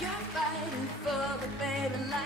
You're fighting for a better life.